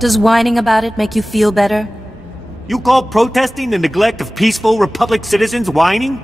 Does whining about it make you feel better? You call protesting the neglect of peaceful Republic citizens whining?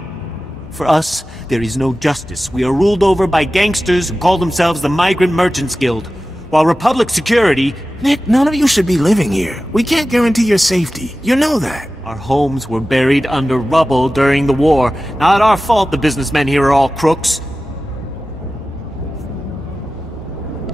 For us, there is no justice. We are ruled over by gangsters who call themselves the Migrant Merchants Guild, while Republic security... Nick, none of you should be living here. We can't guarantee your safety. You know that. Our homes were buried under rubble during the war. Not our fault the businessmen here are all crooks.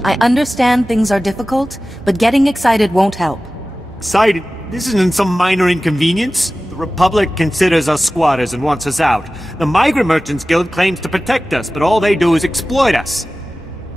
I understand things are difficult, but getting excited won't help. Excited? This isn't some minor inconvenience. The Republic considers us squatters and wants us out. The Migrant Merchants Guild claims to protect us, but all they do is exploit us.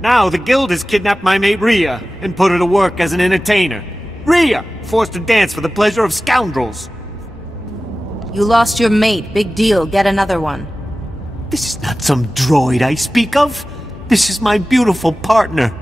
Now, the Guild has kidnapped my mate Ria and put her to work as an entertainer. Ria! Forced to dance for the pleasure of scoundrels. You lost your mate. Big deal. Get another one. This is not some droid I speak of. This is my beautiful partner.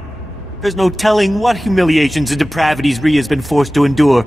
There's no telling what humiliations and depravities Ria's been forced to endure.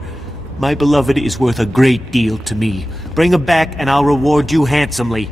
My beloved is worth a great deal to me. Bring her back and I'll reward you handsomely.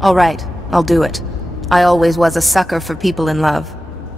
All right. I'll do it. I always was a sucker for people in love.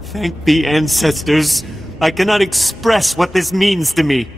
Thank the ancestors. I cannot express what this means to me.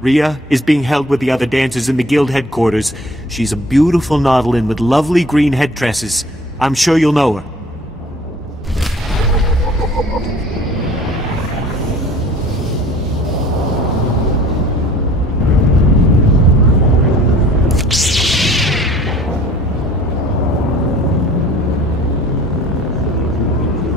Ria is being held with the other dancers in the guild headquarters. She's a beautiful Nautolan with lovely green headdresses. I'm sure you'll know her.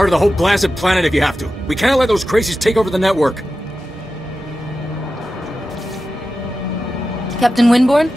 Power to the whole blasted planet if you have to. We can't let those crazies take over the network. Captain Winborn?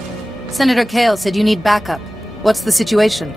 Senator Kale said you need backup. What's the situation?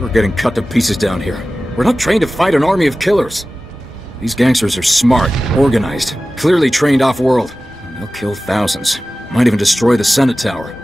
We're getting cut to pieces down here. We're not trained to fight an army of killers. These gangsters are smart, organized, clearly trained off-world. They'll kill thousands. Might even destroy the Senate Tower.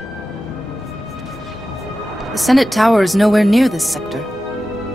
The Senate Tower is nowhere near this sector.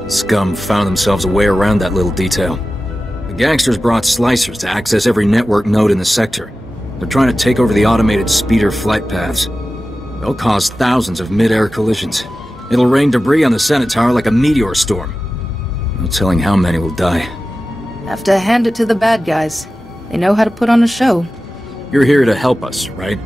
Scum found themselves a way around that little detail. The gangsters brought slicers to access every network node in the sector. They're trying to take over the automated speeder flight paths. They'll cause thousands of mid-air collisions. It'll rain debris on the Senate Tower like a meteor storm. No telling how many will die. Have to hand it to the bad guys. They know how to put on a show. You're here to help us, right?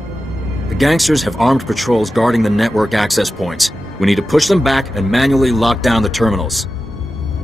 The gangsters have armed patrols guarding the network access points. We need to push them back and manually lock down the terminals.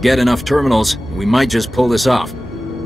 Get enough terminals, we might just pull this off.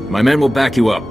My men will back you up.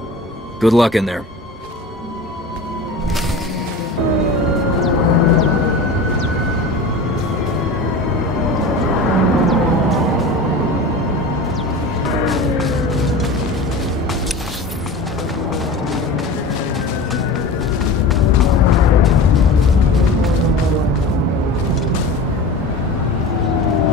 Good luck in there.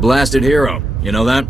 Blasted hero, you know that?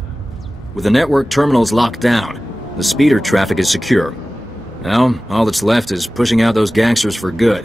With the network terminals locked down, the speeder traffic is secure. Now, all that's left is pushing out those gangsters for good.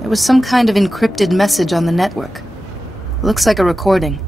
There was some kind of encrypted message on the network. Looks like a recording.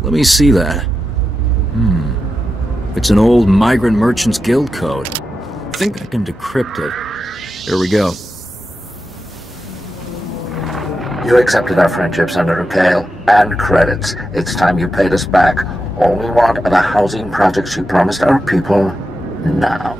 Let me see that. Hmm. It's an old Migrant Merchants Guild code. I think I can decrypt it. Here we go. You accepted our friendship, Senator Kale, and credits. It's time you paid us back. All we want are the housing projects you promised our people now.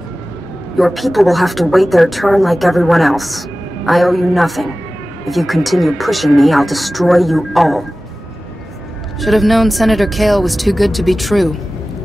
Your people will have to wait their turn like everyone else. I owe you nothing. If you continue pushing me, I'll destroy you all. Should have known Senator Kale was too good to be true.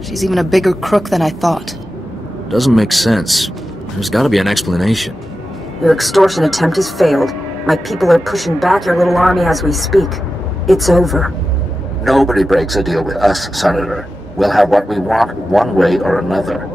She's even a bigger crook than I thought. Doesn't make sense. There's gotta be an explanation. Your extortion attempt has failed. My people are pushing back your little army as we speak. It's over. Nobody breaks a deal with us, Senator. We'll have what we want one way or another.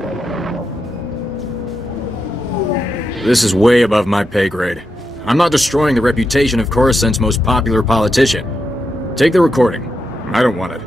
This is way above my pay grade. I'm not destroying the reputation of Coruscant's most popular politician. Take the recording. I don't want it.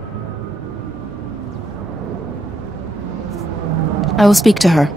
I will speak to her.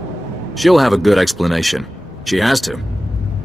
She'll have a good explanation. She has to.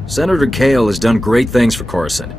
Senator Kale has done great things for Coruscant.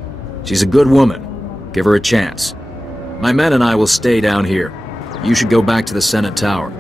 She's a good woman. Give her a chance. My men and I will stay down here. You should go back to the Senate Tower.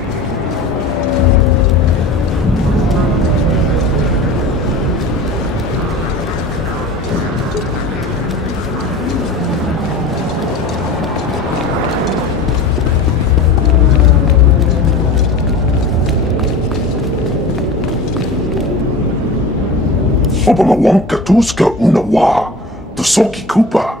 Obamawanka Tuska Unawa Tosoki Kupa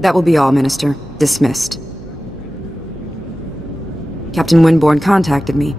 That will be all, Minister. Dismissed. Captain Winborn contacted me.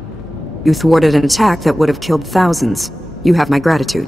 You thwarted an attack that would have killed thousands. You have my gratitude.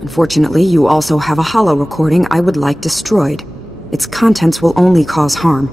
Unfortunately, you also have a holo recording I would like destroyed. Its contents will only cause harm.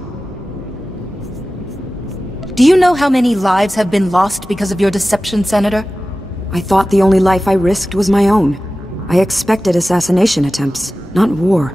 Do you know how many lives have been lost because of your deception, Senator? I thought the only life I risked was my own. I expected assassination attempts, not war.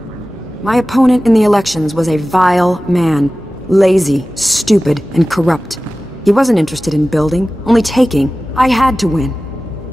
My opponent in the elections was a vile man. Lazy, stupid, and corrupt. He wasn't interested in building, only taking. I had to win.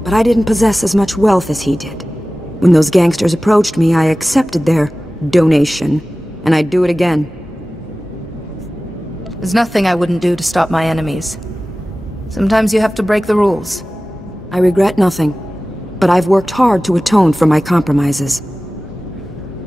But I didn't possess as much wealth as he did. When those gangsters approached me, I accepted their donation. And I'd do it again. There's nothing I wouldn't do to stop my enemies. Sometimes you have to break the rules. I regret nothing, but I've worked hard to atone for my compromises.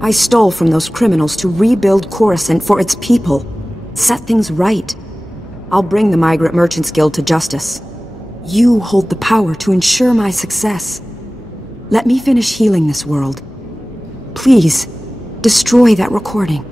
I stole from those criminals to rebuild Coruscant for its people, set things right. I'll bring the Migrant Merchants Guild to justice. You hold the power to ensure my success. Let me finish healing this world. Please, destroy that recording.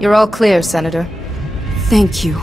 You're all clear, Senator. Thank you.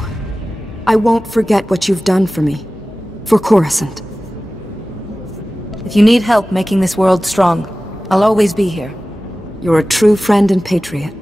I won't forget what you've done for me. For Coruscant. If you need help making this world strong, I'll always be here. You're a true friend and patriot.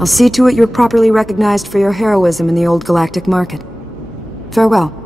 I'll see to it you're properly recognized for your heroism in the old galactic market. Farewell.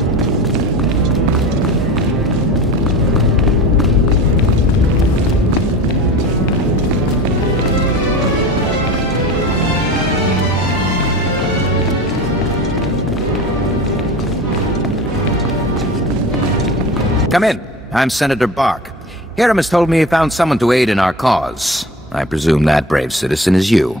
Come in. I'm Senator Bark. Hiram has told me he found someone to aid in our cause. I presume that brave citizen is you.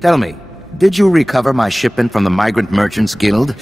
Tell me, did you recover my shipment from the Migrant Merchants Guild?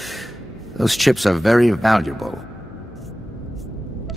Those chips are very valuable.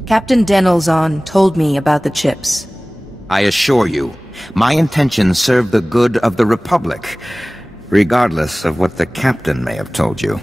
Captain Denelzon told me about the chips. I assure you, my intentions serve the good of the Republic, regardless of what the Captain may have told you.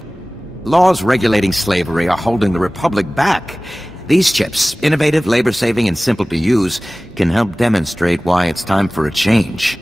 Laws regulating slavery are holding the Republic back. These chips, innovative, labor-saving, and simple to use, can help demonstrate why it's time for a change.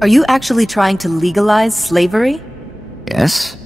Are you actually trying to legalize slavery? Yes?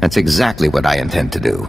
That's exactly what I intend to do.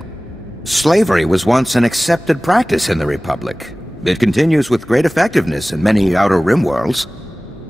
Slavery was once an accepted practice in the Republic. It continues with great effectiveness in many Outer Rim worlds.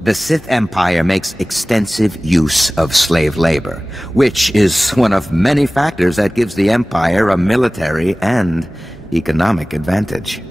The Sith Empire makes extensive use of slave labor, which is one of many factors that gives the Empire a military and economic advantage.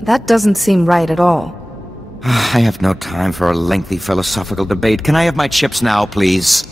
That doesn't seem right at all. I have no time for a lengthy philosophical debate. Can I have my chips now, please?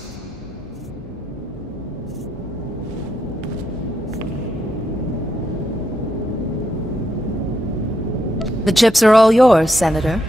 The chips are all yours, Senator.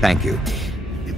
Thank you.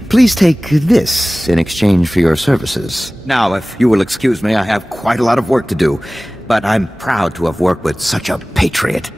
Please take this in exchange for your services. Now, if you will excuse me, I have quite a lot of work to do, but I'm proud to have worked with such a patriot.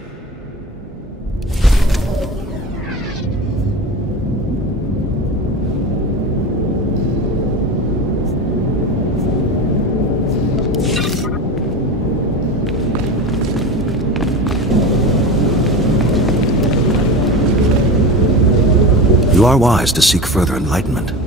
You are wise to seek further enlightenment.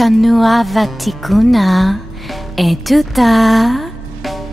Otanua Vatikuna. Etuta.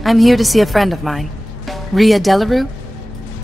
I'm here to see a friend of mine. Ria Delarue?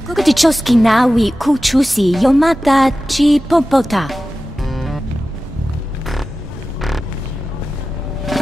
Kukutichoski nawi kuchusi yomata chi pompota.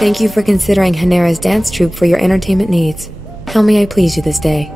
Thank you for considering Hanera's dance troupe for your entertainment needs. How may I please you this day?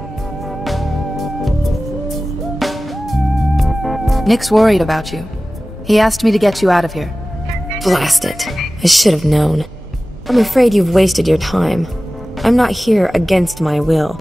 Nick's worried about you. He asked me to get you out of here. Blast it. I should have known. I'm afraid you've wasted your time. I'm not here against my will.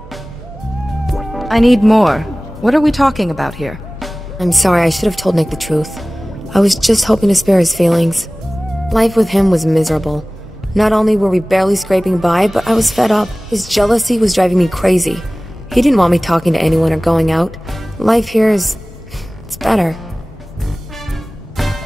I need more. What are we talking about here? I'm sorry, I should have told Nick the truth. I was just hoping to spare his feelings. Life with him was miserable. Not only were we barely scraping by, but I was fed up. His jealousy was driving me crazy. He didn't want me talking to anyone or going out. Life here is... it's better.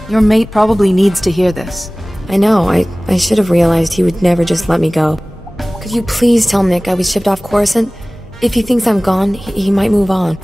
Your mate probably needs to hear this. I know, I, I should have realized he would never just let me go. Could you please tell Nick I was shipped off Coruscant? If he thinks I'm gone, he, he might move on.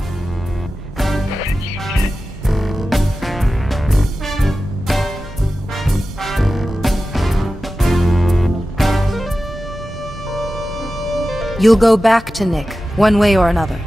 You'll go back to Nick, one way or another.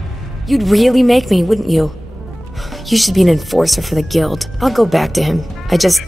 You'd really make me, wouldn't you? You should be an enforcer for the guild. I'll go back to him. I just...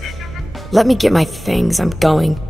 Let me get my things. I'm going.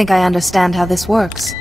Think I understand how this works.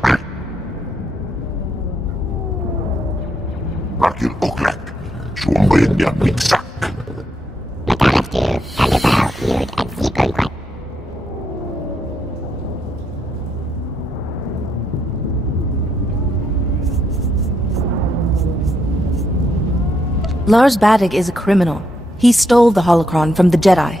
Lars Badig is a criminal. He stole the holocron from the Jedi.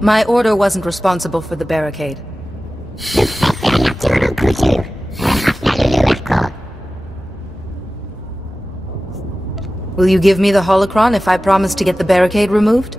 My order wasn't responsible for the barricade. Will you give me the holocron if I promise to get the barricade removed?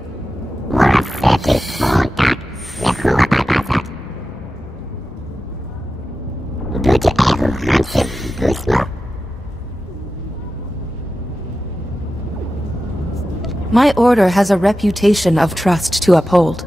My order has a reputation of trust to uphold.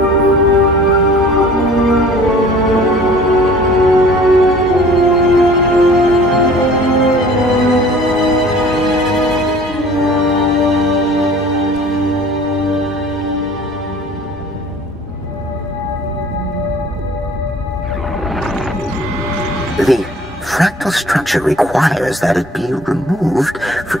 Requires that it be removed for...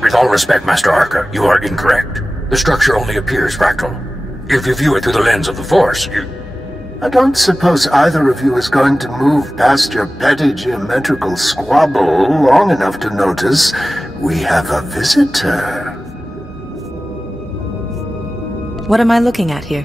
With all respect, Master Arca, you are incorrect. The structure only appears fractal. If you view it through the lens of the Force, you... I don't suppose either of you is going to move past your petty geometrical squabble long enough to notice we have a visitor. What am I looking at here?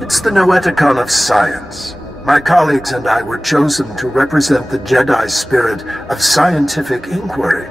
It's the Noetikon of Science. My colleagues and I were chosen to represent the Jedi spirit of scientific inquiry.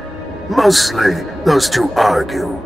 Mostly, those two argue.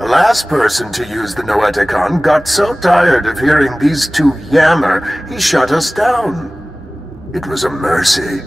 The last person to use the Noetikon got so tired of hearing these two yammer, he shut us down. It was a mercy.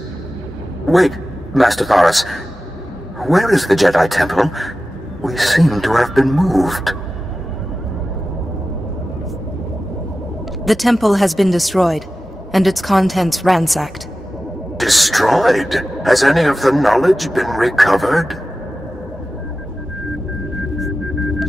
Wait, Master Thoris. Where is the Jedi Temple? We seem to have been moved. The temple has been destroyed, and its contents ransacked. Destroyed? Has any of the knowledge been recovered?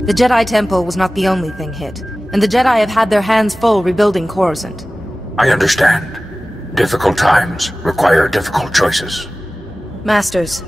The Jedi Temple was not the only thing hit, and the Jedi have had their hands full rebuilding Coruscant. I understand. Difficult times require difficult choices. Masters,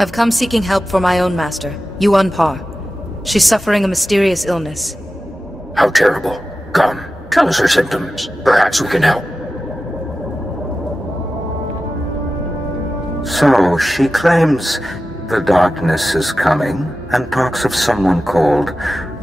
I've come seeking help for my own master, Yuon Par. She's suffering a mysterious illness. How terrible. Come, tell us her symptoms. Perhaps we can help. So, she claims the darkness is coming and talks of someone called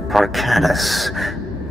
Parcanus,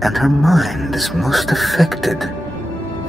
and her mind is most affected.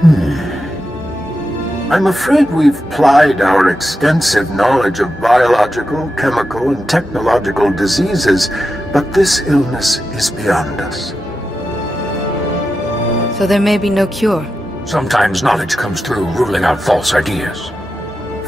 Hmm. I'm afraid we've plied our extensive knowledge of biological, chemical, and technological diseases, but this illness is beyond us. So there may be no cure. Sometimes knowledge comes through ruling out false ideas.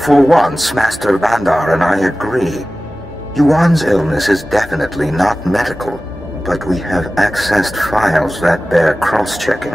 For once, Master Vandar and I agree. Yuon's illness is definitely not medical, but we have accessed files that bear cross-checking.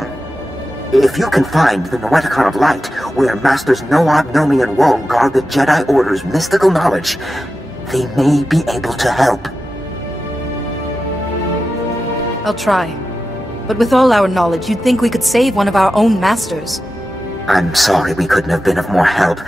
If you can find the Noetikon of Light, where Masters Noab, Nomi, and Woe guard the Jedi Order's mystical knowledge, they may be able to help. I'll try. But with all our knowledge, you'd think we could save one of our own masters. I'm sorry we couldn't have been of more help,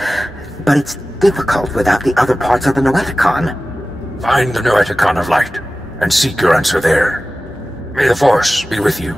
but it's difficult without the other parts of the Noetikon. Find the Noetikon of Light, and seek your answer there. May the Force be with you.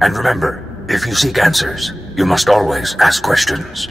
And remember, if you seek answers, you must always ask questions.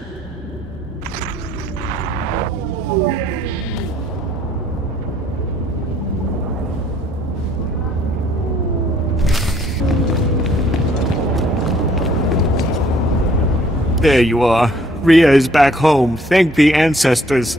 There you are. Ria is back home. Thank the ancestors.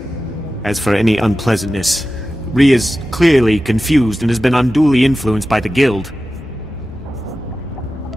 As for any unpleasantness, Ria's clearly confused and has been unduly influenced by the Guild.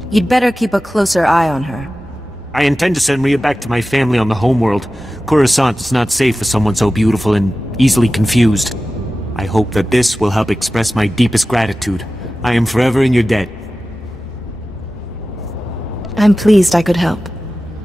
You'd better keep a closer eye on her. I intend to send Ria back to my family on the homeworld. Coruscant is not safe for someone so beautiful and easily confused. I hope that this will help express my deepest gratitude. I am forever in your debt. I'm pleased I could help.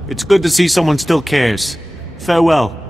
It's good to see someone still cares. Farewell.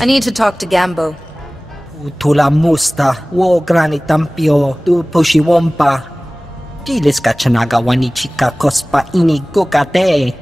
I need to talk to Gambo. Tula musta, wo grani tampio, tu pushiwompa. Pilis ka chanaga wani chika kospa ini gukate.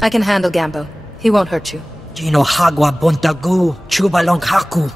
I can handle Gambo. He won't hurt you. Gino hagwa bontagu, chubalong haku.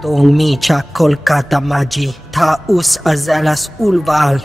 Tong mi cha kolkata maji, ta us azalas ulval.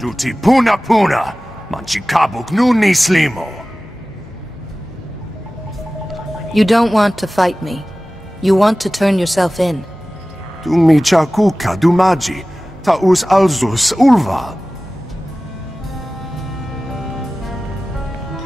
Duti puna puna, manchikabuk nuni slimo. You don't want to fight me. You want to turn yourself in. Tumi chakuka dumaji, ta us alzus ulval.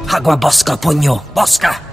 Hagwa boska ponyo, boska.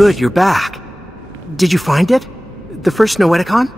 Good, you're back. Did you find it? The first Noetikon?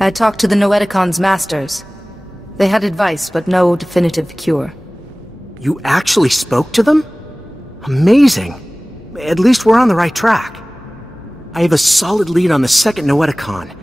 I talked to the Noetikon's masters. They had advice, but no definitive cure. You actually spoke to them? Amazing. At least we're on the right track. I have a solid lead on the second Noetikon.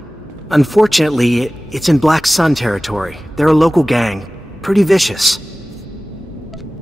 Unfortunately, it's in Black Sun territory. They're a local gang. Pretty vicious.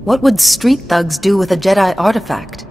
What would street thugs do with a Jedi artifact?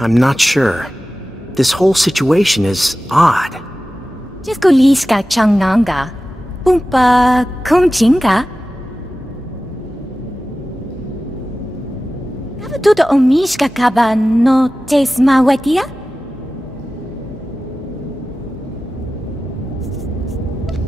I'm not sure. This whole situation is odd. Jiskoliska changnanga. Pumpa kumchinga. Kavatuto omishka kaba no tesma wetia?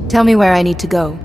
Tell me where I need to go.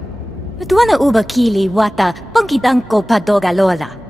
Tuana uba kili wata pongkidanko padoga lola.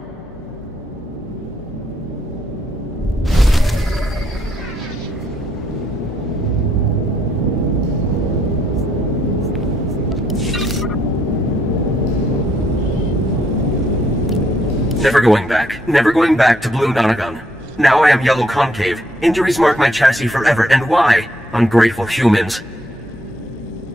Never going back. Never going back to Blue Donegal. Now I am Yellow Concave. Injuries mark my chassis forever, and why? Ungrateful humans.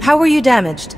How were you damaged?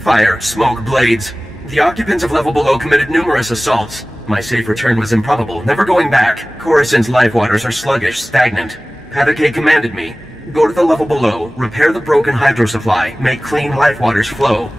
Fire, smoke, blades. The occupants of level below committed numerous assaults. My safe return was improbable. Never going back. Coruscant's life waters are sluggish, stagnant. Patake commanded me. Go to the level below, repair the broken hydro supply, make clean life waters flow.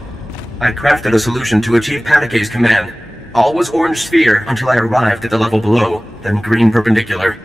I crafted a solution to achieve Patake's command. All was orange sphere until I arrived at the level below, then green perpendicular.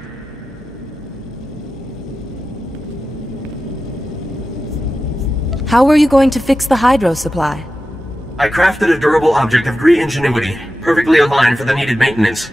How were you going to fix the hydro supply? I crafted a durable object of great ingenuity, perfectly aligned for the needed maintenance.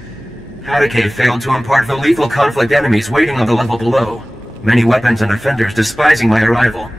Hatake failed to impart the lethal conflict enemies waiting on the level below. Many weapons and offenders despising my arrival.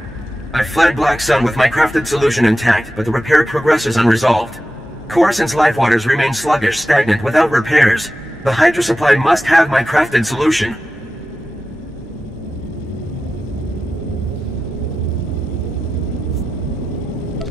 I fled Black Sun with my crafted solution intact, but the repair progresses unresolved. Coruscant's life waters remain sluggish, stagnant, without repairs. The hydro supply must have my crafted solution.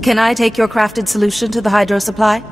Can I take your crafted solution to the hydro supply?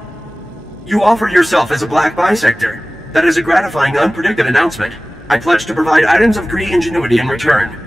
You offer yourself as a black bisector. That is a gratifying, unpredicted announcement. I pledge to provide items of greedy ingenuity in return.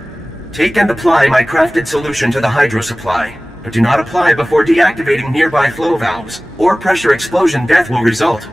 Take and apply my crafted solution to the hydro supply, but do not apply before deactivating nearby flow valves, or pressure explosion death will result.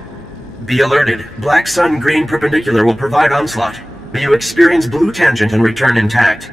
Be alerted, Black Sun Green Perpendicular will provide onslaught, you experience Blue Tangent and return intact.